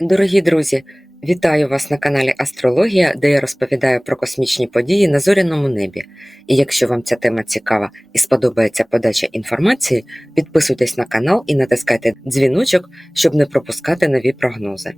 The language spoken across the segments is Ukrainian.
Дорогі друзі, вітаю вас на каналі Астрологія, де я розповідаю про космічні події на зоряному небі. І якщо вам ця тема цікава і сподобається подача інформації, підписуйтесь на канал і натискайте дзвіночок, щоб не пропускати нові прогнози.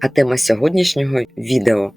А тема сьогоднішнього відео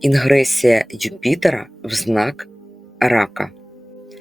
інгресія Юпітера в знак Рака,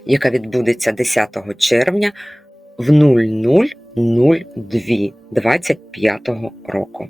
яка відбудеться 10 червня в 0002 25 року.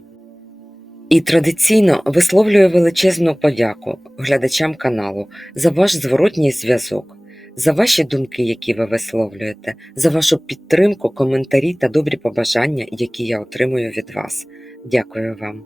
І традиційно висловлюю величезну подяку глядачам каналу за ваш зворотній зв'язок, за ваші думки, які ви висловлюєте, за вашу підтримку, коментарі та добрі побажання, які я отримую від вас. Дякую вам.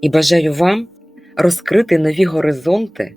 І бажаю вам розкрити нові горизонти,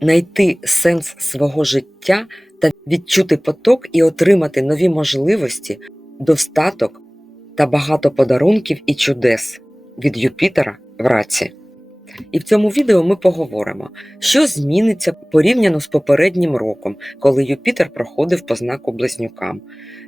знайти сенс свого життя та відчути поток і отримати нові можливості, достаток та багато подарунків і чудес від Юпітера в раці. І в цьому відео ми поговоримо, що зміниться порівняно з попереднім роком, коли Юпітер проходив по знаку близнюкам,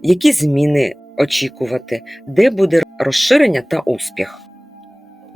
які зміни очікувати, де буде розширення та успіх.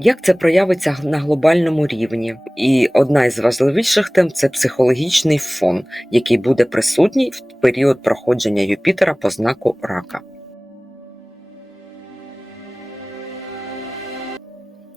Як це проявиться на глобальному рівні? І одна із важливіших тем це психологічний фон, який буде присутній в період проходження Юпітера по знаку рака.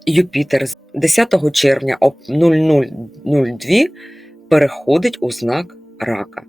Юпітер з 10 червня об 0002 переходить у знак рака,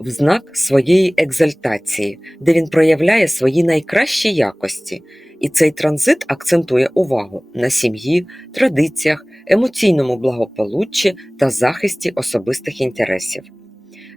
в знак своєї екзальтації, де він проявляє свої найкращі якості. І цей транзит акцентує увагу на сім'ї, традиціях, емоційному благополуччі та захисті особистих інтересів.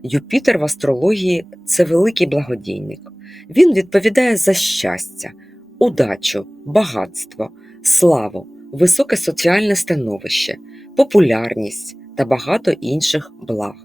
Юпітер в астрології це великий благодійник. Він відповідає за щастя, удачу, багатство, славу, високе соціальне становище, популярність та багато інших благ.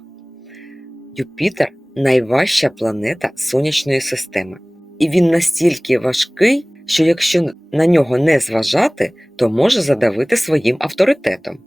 Юпітер найважча планета сонячної системи, і він настільки важкий що якщо на нього не зважати, то може задавити своїм авторитетом.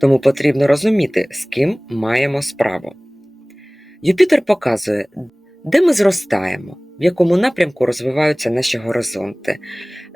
Тому потрібно розуміти, з ким маємо справу. Юпітер показує, де ми зростаємо, в якому напрямку розвиваються наші горизонти,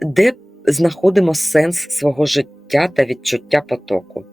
де знаходимо сенс свого життя та відчуття потоку.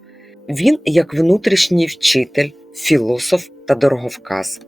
Він як внутрішній вчитель, філософ та дороговказ.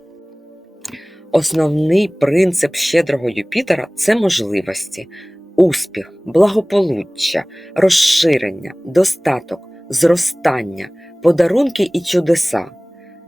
Основний принцип щедрого Юпітера це можливості, успіх, благополуччя, розширення, достаток, зростання, подарунки і чудеса.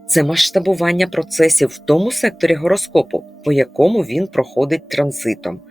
Це масштабування процесів в тому секторі гороскопу, по якому він проходить транзитом.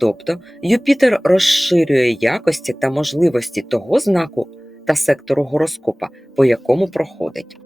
Тобто Юпітер розширює якості та можливості того знаку та сектору гороскопа, по якому проходить.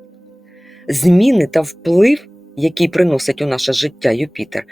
Зміни та вплив який приносить у наше життя Юпітер,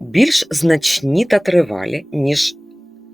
більш значні та тривалі, ніж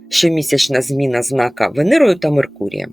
щомісячна зміна знака Венерою та Меркурієм.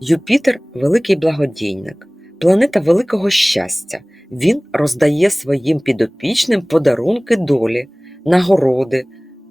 Юпітер великий благодійник, планета великого щастя. Він роздає своїм підопічним подарунки долі, нагороди,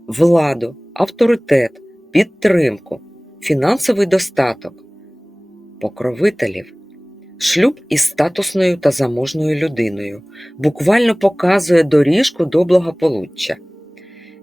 владу, авторитет, підтримку, фінансовий достаток, покровителів. Шлюб із статусною та заможною людиною буквально показує доріжку до благополуччя.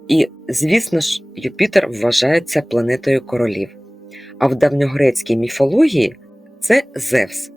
І, звісно ж, Юпітер вважається планетою королів. А в давньогрецькій міфології це Зевс.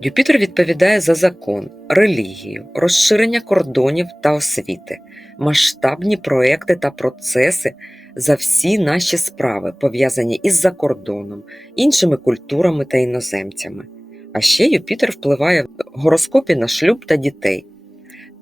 Юпітер відповідає за закон, релігію, розширення кордонів та освіти, масштабні проекти та процеси за всі наші справи, пов'язані із закордоном, іншими культурами та іноземцями. А ще Юпітер впливає в гороскопі на шлюб та дітей.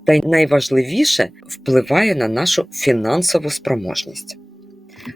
Та й найважливіше впливає на нашу фінансову спроможність.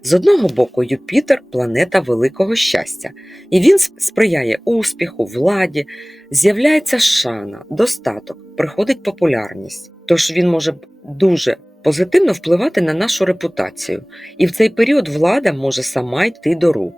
З одного боку, Юпітер планета великого щастя, і він сприяє успіху, владі, з'являється шана, достаток, приходить популярність. Тож він може дуже позитивно впливати на нашу репутацію, і в цей період влада може сама йти до рук.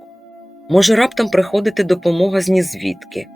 Може раптом приходити допомога з нізвідки.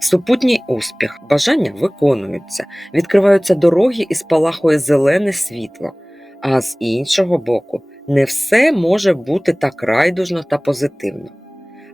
Супутній успіх, бажання виконуються, відкриваються дороги і спалахує зелене світло. А з іншого боку, не все може бути так райдужно та позитивно.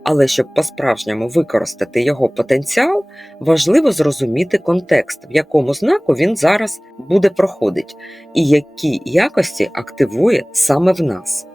Але щоб по-справжньому використати його потенціал, важливо зрозуміти контекст, в якому знаку він зараз буде проходити, і які якості активує саме в нас.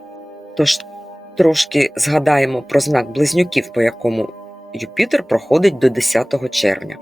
Тож Трошки згадаємо про знак близнюків, по якому Юпітер проходить до 10 червня.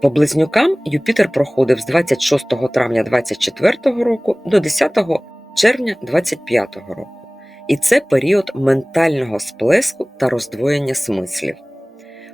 По близнюкам Юпітер проходив з 26 травня 24 року до 10 червня 25 року. І це період ментального сплеску та роздвоєння смислів.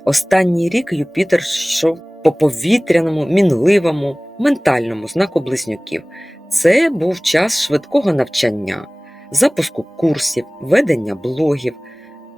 Останній рік Юпітер йшов по повітряному, мінливому, ментальному знаку близнюків. Це був час швидкого навчання, запуску курсів, ведення блогів,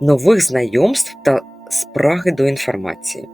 нових знайомств та спраги до інформації.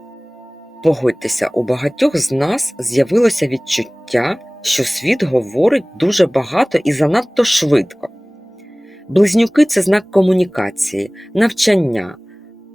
Погодьтеся, у багатьох з нас з'явилося відчуття, що світ говорить дуже багато і занадто швидко. Близнюки це знак комунікації, навчання,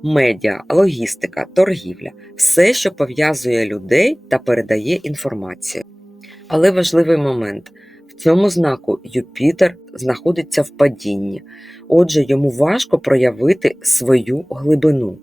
медіа, логістика, торгівля, все, що пов'язує людей та передає інформацію. Але важливий момент в цьому знаку Юпітер знаходиться в падінні, отже, йому важко проявити свою глибину.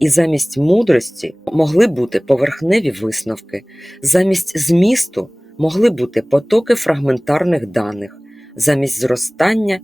І замість мудрості могли бути поверхневі висновки, замість змісту могли бути потоки фрагментарних даних, замість зростання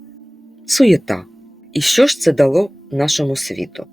суєта. І що ж це дало нашому світу?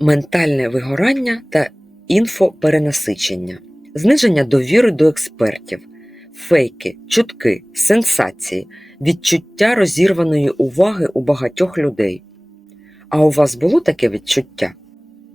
Ментальне вигорання та інфоперенасичення, зниження довіри до експертів, фейки, чутки, сенсації, відчуття розірваної уваги у багатьох людей. А у вас було таке відчуття?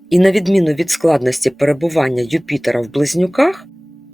І на відміну від складності перебування Юпітера в близнюках,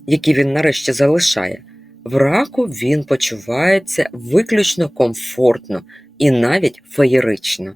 які він нарешті залишає, в раку він почувається виключно комфортно і навіть феєрично.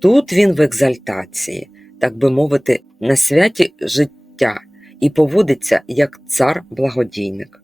Тут він в екзальтації, так би мовити, на святі життя і поводиться як цар-благодійник.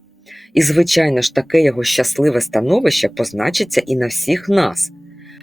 І, звичайно ж, таке його щасливе становище позначиться і на всіх нас.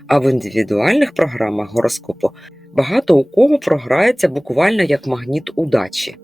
А в індивідуальних програмах гороскопу багато у кого програється буквально як магніт удачі.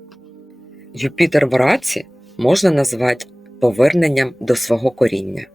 Юпітер в раці можна назвати поверненням до свого коріння.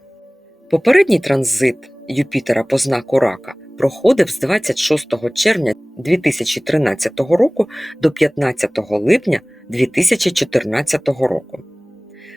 Попередній транзит Юпітера по знаку рака проходив з 26 червня 2013 року до 15 липня 2014 року.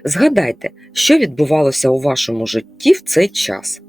Згадайте, що відбувалося у вашому житті в цей час,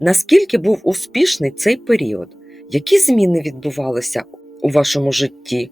наскільки був успішний цей період, які зміни відбувалися у вашому житті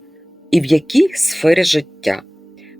і в якій сфері життя.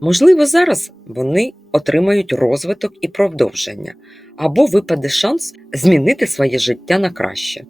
Можливо, зараз вони отримають розвиток і продовження, або випаде шанс змінити своє життя на краще.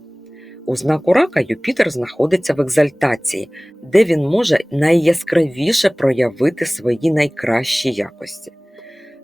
У знаку рака Юпітер знаходиться в екзальтації, де він може найяскравіше проявити свої найкращі якості.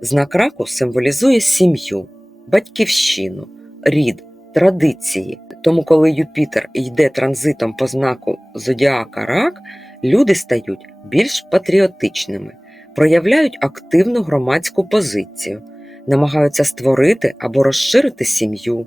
Знак раку символізує сім'ю, батьківщину, рід, традиції. Тому, коли Юпітер йде транзитом по знаку Зодіака Рак, люди стають більш патріотичними, проявляють активну громадську позицію, намагаються створити або розширити сім'ю,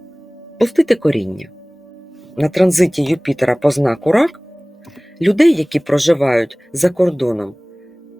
пустити коріння. На транзиті Юпітера по знаку Рак людей, які проживають за кордоном,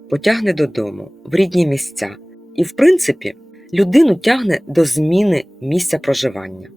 потягне додому в рідні місця. І, в принципі, людину тягне до зміни місця проживання.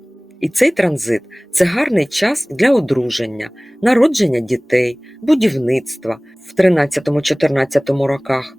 І цей транзит це гарний час для одруження, народження дітей, будівництва в 13-14 роках.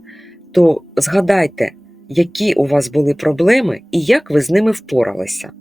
То згадайте, які у вас були проблеми і як ви з ними впоралися.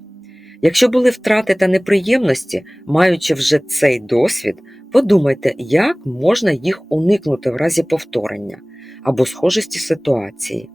Якщо були втрати та неприємності, маючи вже цей досвід, подумайте, як можна їх уникнути в разі повторення або схожості ситуації.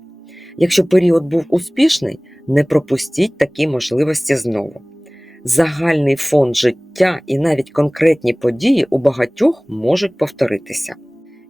Якщо період був успішний, не пропустіть такі можливості знову. Загальний фон життя і навіть конкретні події у багатьох можуть повторитися.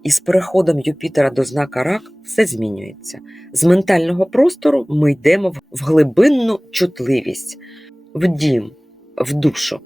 І з переходом Юпітера до знака Рак все змінюється. З ментального простору ми йдемо в глибинну чутливість, в дім, в душу.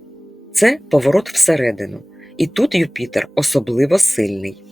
Це поворот всередину. І тут Юпітер особливо сильний.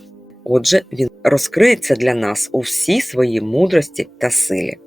Отже, він розкриється для нас у всій своїй мудрості та силі.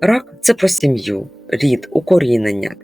Рак це про сім'ю, рід, укорінення,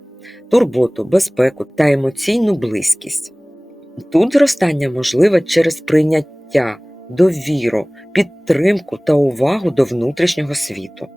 турботу, безпеку та емоційну близькість. Тут зростання можливе через прийняття, довіру, підтримку та увагу до внутрішнього світу.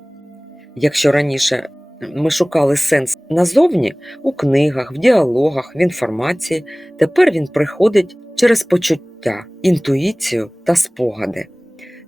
Якщо раніше ми шукали сенс назовні у книгах, в діалогах, в інформації, тепер він приходить через почуття, інтуїцію та спогади.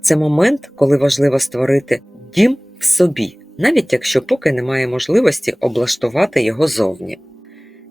Це момент, коли важливо створити дім в собі, навіть якщо поки немає можливості облаштувати його зовні.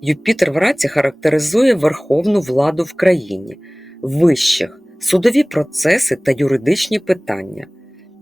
Юпітер в раці характеризує верховну владу в країні, вищих, судові процеси та юридичні питання.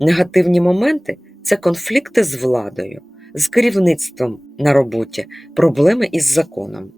Негативні моменти це конфлікти з владою, з керівництвом на роботі, проблеми із законом.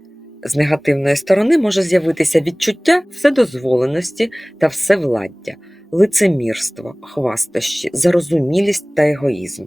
З негативної сторони може з'явитися відчуття вседозволеності та всевладдя, лицемірство, хвастощі, зарозумілість та егоїзм.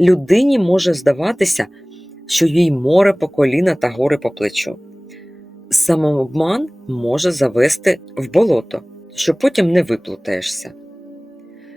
Людині може здаватися, що їй море по коліна та гори по плечу. Самообман може завести в болото, що потім не виплутаєшся.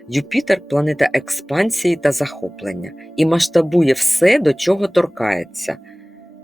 Юпітер планета експансії та захоплення і масштабує все, до чого торкається,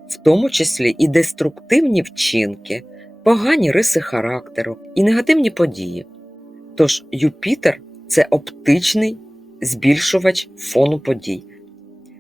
в тому числі і деструктивні вчинки, погані риси характеру і негативні події. Тож Юпітер це оптичний збільшувач фону подій,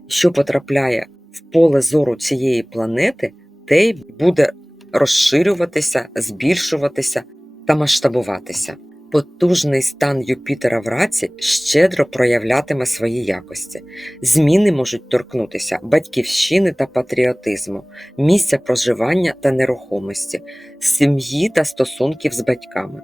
що потрапляє в поле зору цієї планети, те й буде розширюватися, збільшуватися та масштабуватися. Потужний стан Юпітера в раці щедро проявлятиме свої якості. Зміни можуть торкнутися батьківщини та патріотизму, місця проживання та нерухомості, сім'ї та стосунків з батьками.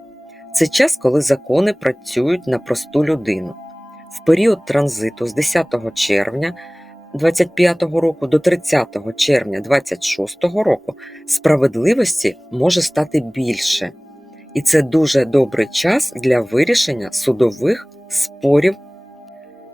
Це час, коли закони працюють на просту людину. В період транзиту з 10 червня 25 року до 30 червня 26 року справедливості може стати більше. І це дуже добрий час для вирішення судових спорів.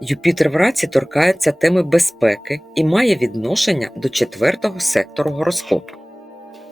Юпітер в раці торкається теми безпеки і має відношення до четвертого сектору гороскопа.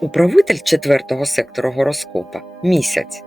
Управитель четвертого сектору гороскопа місяць,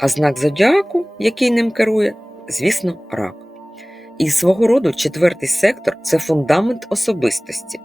а знак зодіаку, який ним керує, звісно, рак. І свого роду четвертий сектор це фундамент особистості,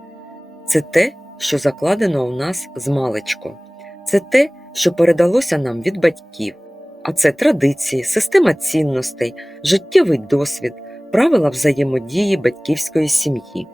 це те, що закладено у нас з маличку, це те, що передалося нам від батьків, а це традиції, система цінностей, життєвий досвід, правила взаємодії батьківської сім'ї.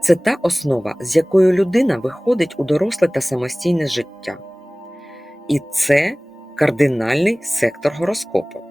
Це та основа, з якою людина виходить у доросле та самостійне життя. І це кардинальний сектор гороскопу.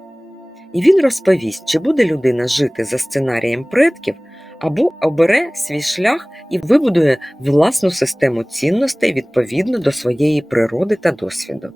І він розповість, чи буде людина жити за сценарієм предків, або обере свій шлях і вибудує власну систему цінностей відповідно до своєї природи та досвіду.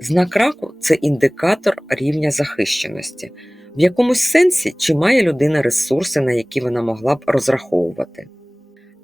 Знак раку це індикатор рівня захищеності, в якомусь сенсі, чи має людина ресурси, на які вона могла б розраховувати,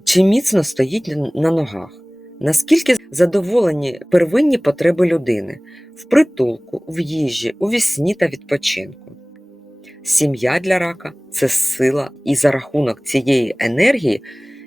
чи міцно стоїть на ногах, наскільки задоволені первинні потреби людини в притулку, в їжі, у вісні та відпочинку. Сім'я для рака це сила, і за рахунок цієї енергії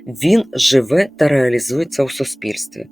він живе та реалізується у суспільстві.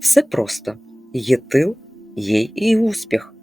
Все просто є тил, є і успіх.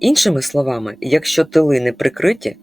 Іншими словами, якщо тили не прикриті,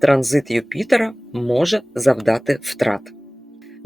транзит Юпітера може завдати втрат.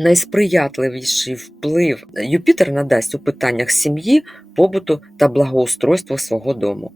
Найсприятливіший вплив Юпітер надасть у питаннях сім'ї, побуту та благоустройства свого дому.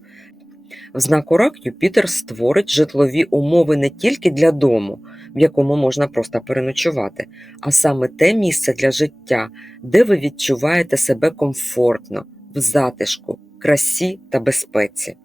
В знаку рак Юпітер створить житлові умови не тільки для дому, в якому можна просто переночувати, а саме те місце для життя, де ви відчуваєте себе комфортно, в затишку, красі та безпеці.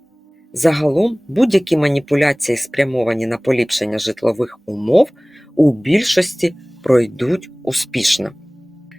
Загалом будь-які маніпуляції, спрямовані на поліпшення житлових умов, у більшості пройдуть успішно.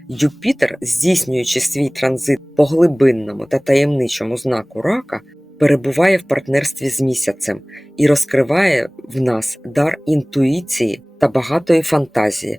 Юпітер, здійснюючи свій транзит по глибинному та таємничому знаку рака, перебуває в партнерстві з місяцем і розкриває в нас дар інтуїції та багатої фантазії.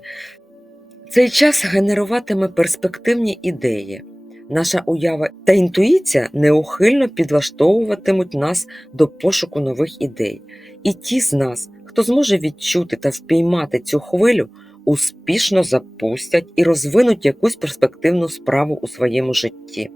Цей час генеруватиме перспективні ідеї. Наша уява та інтуїція неухильно підлаштовуватимуть нас до пошуку нових ідей. І ті з нас, хто зможе відчути та впіймати цю хвилю, успішно запустять і розвинуть якусь перспективну справу у своєму житті.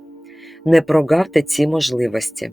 Не прогавте ці можливості.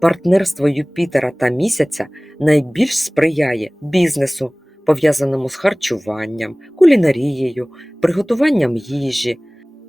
Партнерство Юпітера та місяця найбільш сприяє бізнесу, пов'язаному з харчуванням, кулінарією, приготуванням їжі,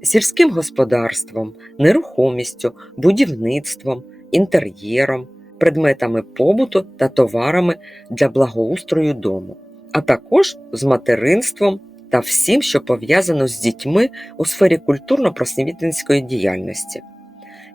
сільським господарством, нерухомістю, будівництвом, інтер'єром, предметами побуту та товарами для благоустрою дому, а також з материнством та всім, що пов'язано з дітьми у сфері культурно-просвітницької діяльності.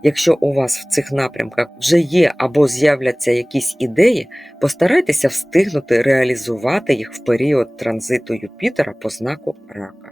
Якщо у вас в цих напрямках вже є або з'являться якісь ідеї, постарайтеся встигнути реалізувати їх в період транзиту Юпітера по знаку рака.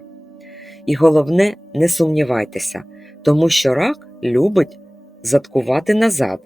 І головне, не сумнівайтеся, тому що рак любить заткувати назад.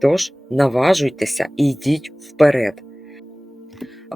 Тож наважуйтеся і йдіть вперед.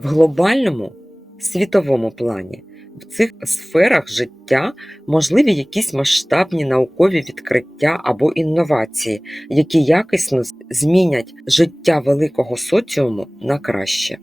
В глобальному світовому плані в цих сферах життя можливі якісь масштабні наукові відкриття або інновації, які якісно змінять життя великого соціуму на краще.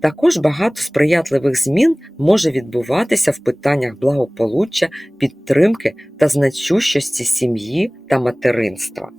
Також багато сприятливих змін може відбуватися в питаннях благополуччя, підтримки та значущості сім'ї та материнства.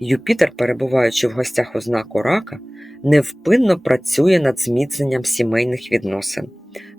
Юпітер, перебуваючи в гостях у знаку рака, невпинно працює над зміцненням сімейних відносин,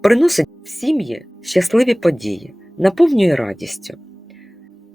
приносить в сім'ї щасливі події, наповнює радістю.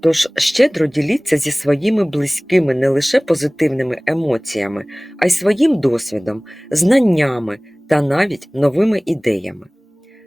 Тож щедро діліться зі своїми близькими не лише позитивними емоціями, а й своїм досвідом, знаннями та навіть новими ідеями.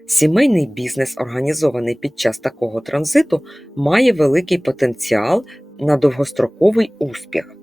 Сімейний бізнес, організований під час такого транзиту, має великий потенціал на довгостроковий успіх.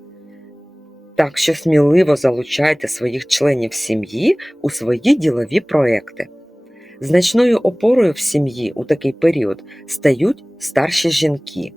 Так що сміливо залучайте своїх членів сім'ї у свої ділові проекти. Значною опорою в сім'ї у такий період стають старші жінки,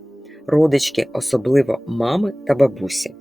родички, особливо мами та бабусі.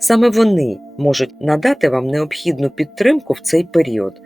Саме вони можуть надати вам необхідну підтримку в цей період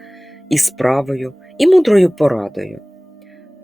і справою, і мудрою порадою.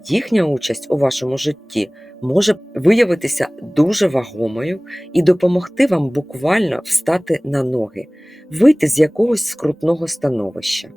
Їхня участь у вашому житті може виявитися дуже вагомою і допомогти вам буквально встати на ноги, вийти з якогось скрутного становища.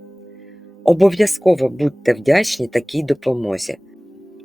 Обов'язково будьте вдячні такій допомозі,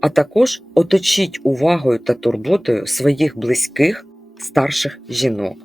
а також оточіть увагою та турботою своїх близьких старших жінок.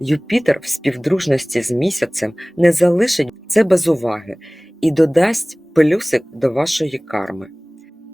Юпітер в співдружності з місяцем не залишить це без уваги і додасть плюсик до вашої карми.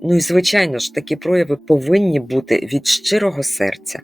Ну і звичайно ж, такі прояви повинні бути від щирого серця.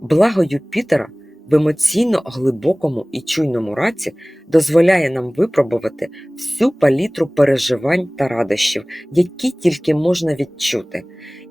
Благо Юпітера в емоційно глибокому і чуйному раці дозволяє нам випробувати всю палітру переживань та радощів, які тільки можна відчути.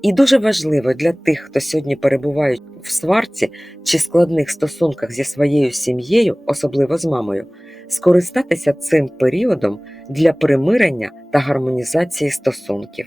І дуже важливо для тих, хто сьогодні перебуває в сварці чи складних стосунках зі своєю сім'єю, особливо з мамою, скористатися цим періодом для примирення та гармонізації стосунків.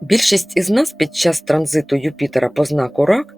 Більшість із нас під час транзиту Юпітера по знаку Рак,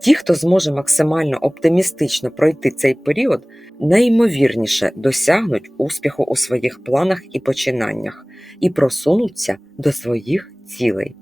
ті, хто зможе максимально оптимістично пройти цей період, найімовірніше досягнуть успіху у своїх планах і починаннях і просунуться до своїх цілей.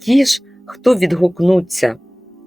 Ті ж, хто відгукнуться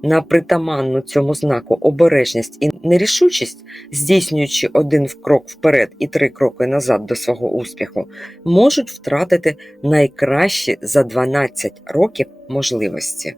на притаманну цьому знаку обережність і нерішучість, здійснюючи один крок вперед і три кроки назад до свого успіху, можуть втратити найкращі за 12 років можливості.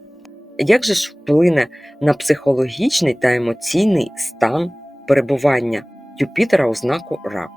Як же ж вплине на психологічний та емоційний стан перебування Юпітера у знаку рак?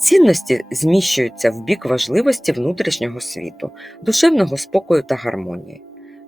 Цінності зміщуються в бік важливості внутрішнього світу, душевного спокою та гармонії.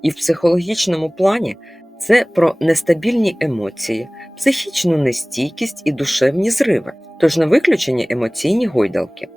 І в психологічному плані це про нестабільні емоції, психічну нестійкість і душевні зриви, тож на виключені емоційні гойдалки.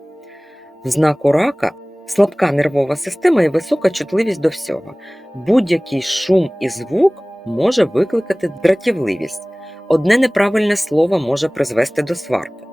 В знаку рака слабка нервова система і висока чутливість до всього. Будь-який шум і звук може викликати дратівливість, одне неправильне слово може призвести до сварки.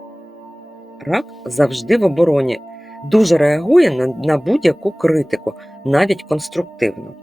Рак завжди в обороні, дуже реагує на будь-яку критику, навіть конструктивну.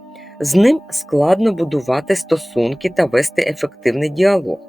З ним складно будувати стосунки та вести ефективний діалог.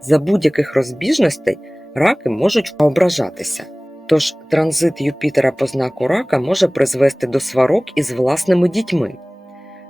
За будь-яких розбіжностей раки можуть ображатися. Тож транзит Юпітера по знаку рака може призвести до сварок із власними дітьми.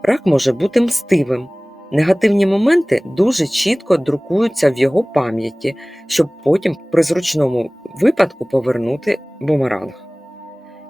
Рак може бути мстивим. Негативні моменти дуже чітко друкуються в його пам'яті, щоб потім при зручному випадку повернути бумеранг.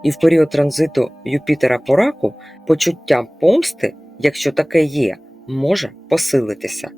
І в період транзиту Юпітера по раку почуття помсти якщо таке є, може посилитися.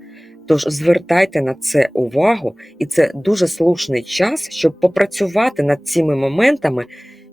Тож звертайте на це увагу, і це дуже слушний час, щоб попрацювати над цими моментами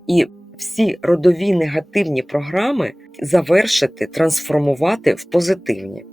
і всі родові негативні програми завершити, трансформувати в позитивні.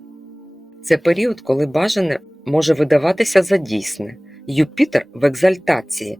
Це період, коли бажане може видаватися за дійсне. Юпітер в екзальтації.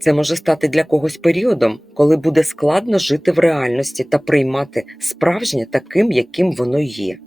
Це може стати для когось періодом, коли буде складно жити в реальності та приймати справжнє таким, яким воно є.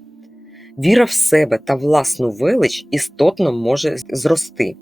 Віра в себе та власну велич істотно може зрости.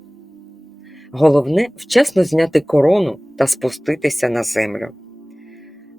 Головне вчасно зняти корону та спуститися на землю.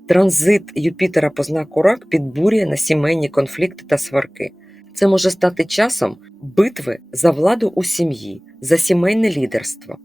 Транзит Юпітера по знаку рак підбурює на сімейні конфлікти та сварки. Це може стати часом битви за владу у сім'ї, за сімейне лідерство.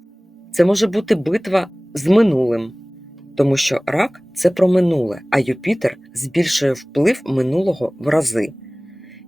Це може бути битва з минулим, тому що рак це про минуле, а Юпітер збільшує вплив минулого в рази.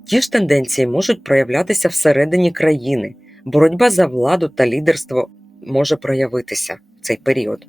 Ті ж тенденції можуть проявлятися всередині країни. Боротьба за владу та лідерство може проявитися в цей період.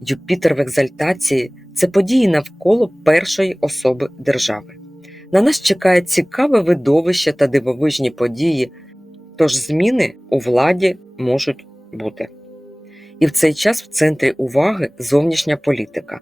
Юпітер в екзальтації це події навколо першої особи держави. На нас чекає цікаве видовище та дивовижні події, тож зміни у владі можуть бути. І в цей час в центрі уваги зовнішня політика.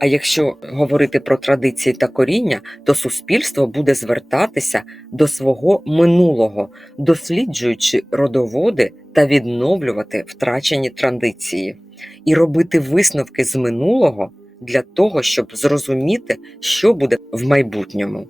А якщо говорити про традиції та коріння, то суспільство буде звертатися до свого минулого, досліджуючи родоводи та відновлювати втрачені традиції, і робити висновки з минулого для того, щоб зрозуміти, що буде в майбутньому.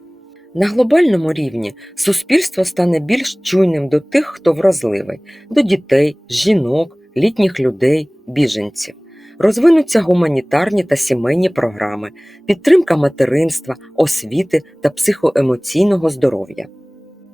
На глобальному рівні суспільство стане більш чуйним до тих, хто вразливий, до дітей, жінок, літніх людей, біженців. Розвинуться гуманітарні та сімейні програми, підтримка материнства, освіти та психоемоційного здоров'я.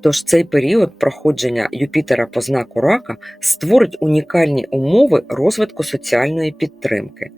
Тож цей період проходження Юпітера по знаку рака створить унікальні умови розвитку соціальної підтримки.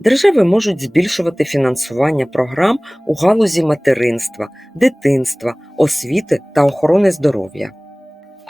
Держави можуть збільшувати фінансування програм у галузі материнства, дитинства, освіти та охорони здоров'я.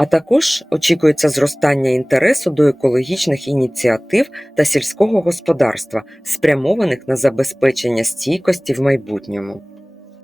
А також очікується зростання інтересу до екологічних ініціатив та сільського господарства, спрямованих на забезпечення стійкості в майбутньому.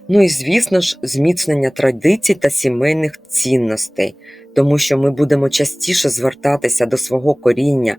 Ну і звісно ж, зміцнення традицій та сімейних цінностей, тому що ми будемо частіше звертатися до свого коріння,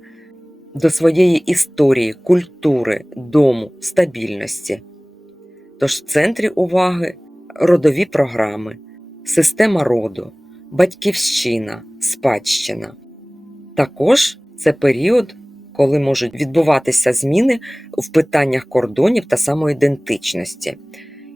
до своєї історії, культури, дому, стабільності. Тож в центрі уваги родові програми, система роду, батьківщина, спадщина. Також це період, коли можуть відбуватися зміни в питаннях кордонів та самоідентичності.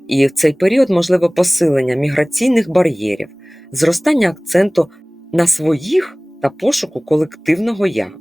І в цей період можливо посилення міграційних бар'єрів, зростання акценту на своїх та пошуку колективного я.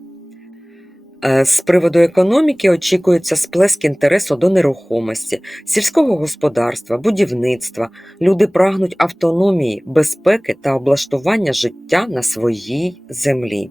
Е, З приводу економіки очікується сплеск інтересу до нерухомості, сільського господарства, будівництва. Люди прагнуть автономії, безпеки та облаштування життя на своїй землі.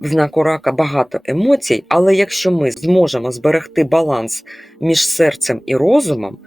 В знаку рака багато емоцій, але якщо ми зможемо зберегти баланс між серцем і розумом,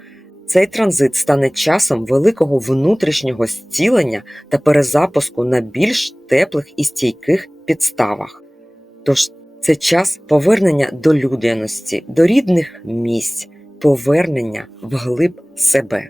цей транзит стане часом великого внутрішнього зцілення та перезапуску на більш теплих і стійких підставах. Тож це час повернення до людяності, до рідних місць, повернення вглиб себе.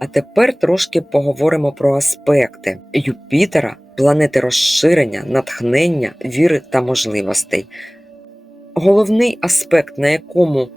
А тепер трошки поговоримо про аспекти Юпітера, планети розширення, натхнення, віри та можливостей. Головний аспект, на якому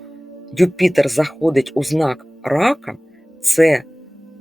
Юпітер заходить у знак рака, це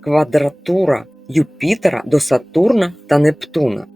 квадратура Юпітера до Сатурна та Нептуна.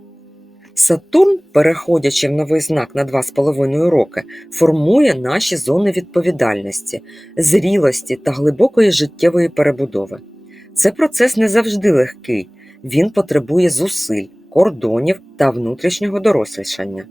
Сатурн, переходячи в новий знак на 2,5 роки, формує наші зони відповідальності, зрілості та глибокої життєвої перебудови. Це процес не завжди легкий, він потребує зусиль, кордонів та внутрішнього дорослішання.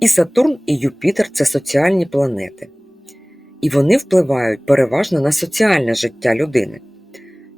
І Сатурн, і Юпітер це соціальні планети, і вони впливають переважно на соціальне життя людини.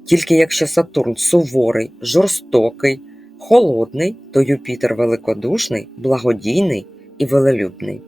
Тільки якщо Сатурн суворий, жорстокий, холодний, то Юпітер великодушний, благодійний і велелюбний.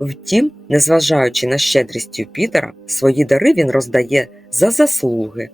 Втім, незважаючи на щедрість Юпітера, свої дари він роздає за заслуги,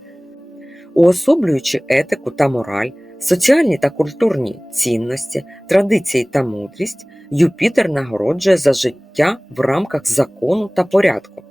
уособлюючи етику та мораль, соціальні та культурні цінності, традиції та мудрість, Юпітер нагороджує за життя в рамках закону та порядку,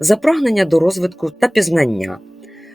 за прагнення до розвитку та пізнання,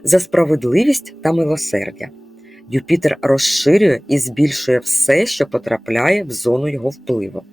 за справедливість та милосердя. Юпітер розширює і збільшує все, що потрапляє в зону його впливу,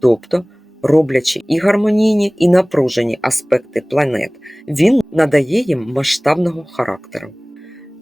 тобто, роблячи і гармонійні, і напружені аспекти планет, він надає їм масштабного характеру.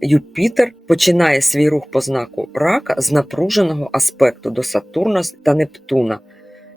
Юпітер починає свій рух по знаку рака з напруженого аспекту до Сатурна та Нептуна,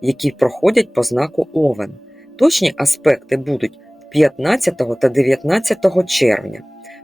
які проходять по знаку Овен. Точні аспекти будуть 15 та 19 червня.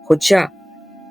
Хоча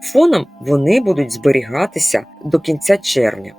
фоном вони будуть зберігатися до кінця червня.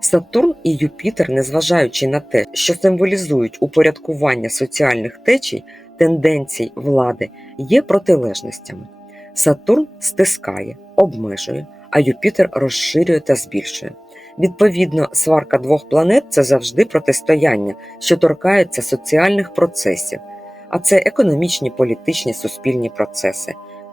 Сатурн і Юпітер, незважаючи на те, що символізують упорядкування соціальних течій, тенденцій влади, є протилежностями. Сатурн стискає, обмежує, а Юпітер розширює та збільшує. Відповідно, сварка двох планет це завжди протистояння, що торкається соціальних процесів, а це економічні, політичні, суспільні процеси.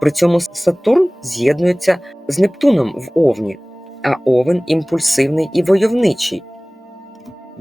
При цьому Сатурн з'єднується з Нептуном в Овні, а Овен імпульсивний і войовничий.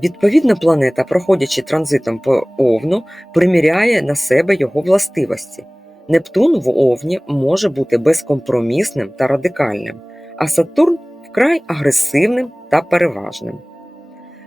Відповідна планета, проходячи транзитом по Овну, приміряє на себе його властивості. Нептун в Овні може бути безкомпромісним та радикальним, а Сатурн вкрай агресивним та переважним.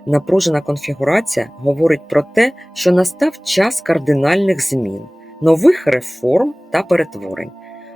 Напружена конфігурація говорить про те, що настав час кардинальних змін, нових реформ та перетворень,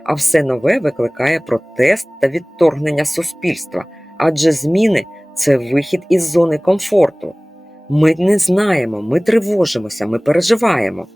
а все нове викликає протест та відторгнення суспільства, адже зміни це вихід із зони комфорту. Ми не знаємо, ми тривожимося, ми переживаємо.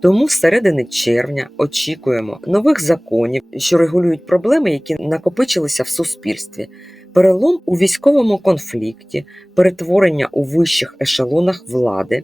Тому з середини червня очікуємо нових законів, що регулюють проблеми, які накопичилися в суспільстві, перелом у військовому конфлікті, перетворення у вищих ешелонах влади,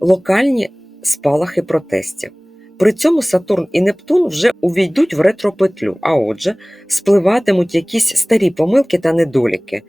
локальні спалахи протестів. При цьому Сатурн і Нептун вже увійдуть в ретропетлю, а отже, спливатимуть якісь старі помилки та недоліки,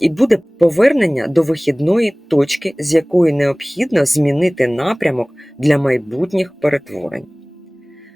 і буде повернення до вихідної точки, з якої необхідно змінити напрямок для майбутніх перетворень.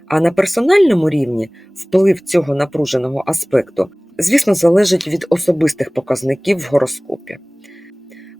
А на персональному рівні вплив цього напруженого аспекту, звісно, залежить від особистих показників в гороскопі.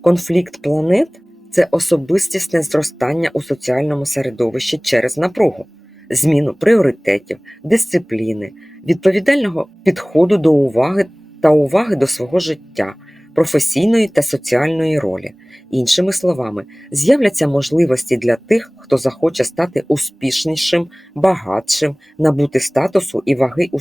Конфлікт планет це особистісне зростання у соціальному середовищі через напругу, зміну пріоритетів, дисципліни, відповідального підходу до уваги та уваги до свого життя, професійної та соціальної ролі. Іншими словами, з'являться можливості для тих, хто захоче стати успішнішим, багатшим, набути статусу і ваги у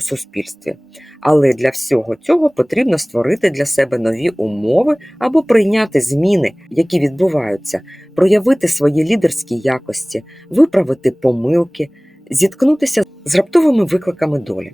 суспільстві. Але для всього цього потрібно створити для себе нові умови або прийняти зміни, які відбуваються, проявити свої лідерські якості, виправити помилки, зіткнутися з раптовими викликами долі.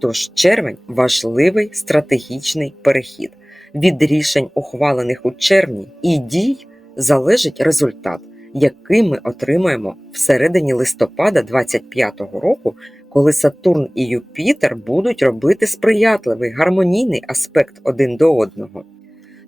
Тож червень важливий стратегічний перехід. Від рішень, ухвалених у червні, і дій залежить результат, який ми отримаємо всередині листопада 25-го року, коли Сатурн і Юпітер будуть робити сприятливий гармонійний аспект один до одного.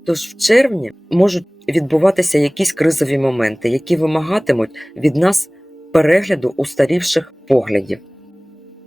Тож в червні можуть відбуватися якісь кризові моменти, які вимагатимуть від нас перегляду устарівших поглядів.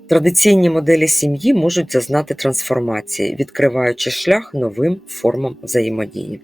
Традиційні моделі сім'ї можуть зазнати трансформації, відкриваючи шлях новим формам взаємодії.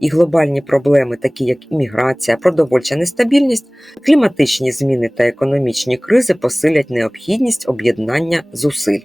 І глобальні проблеми, такі як імміграція, продовольча нестабільність, кліматичні зміни та економічні кризи посилять необхідність об'єднання зусиль.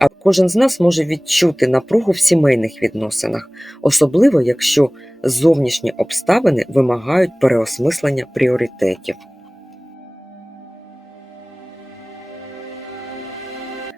А кожен з нас може відчути напругу в сімейних відносинах, особливо якщо зовнішні обставини вимагають переосмислення пріоритетів.